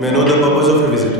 May I know the purpose of your visit?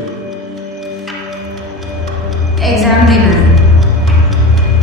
Exam dinner.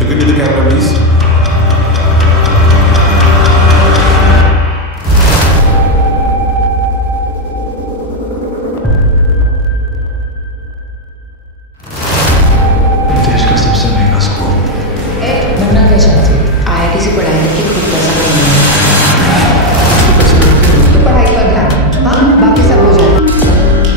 Look into the camera, please.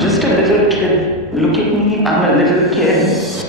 just a little kid. Look at me, I'm a little kid.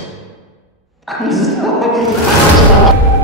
I'm so...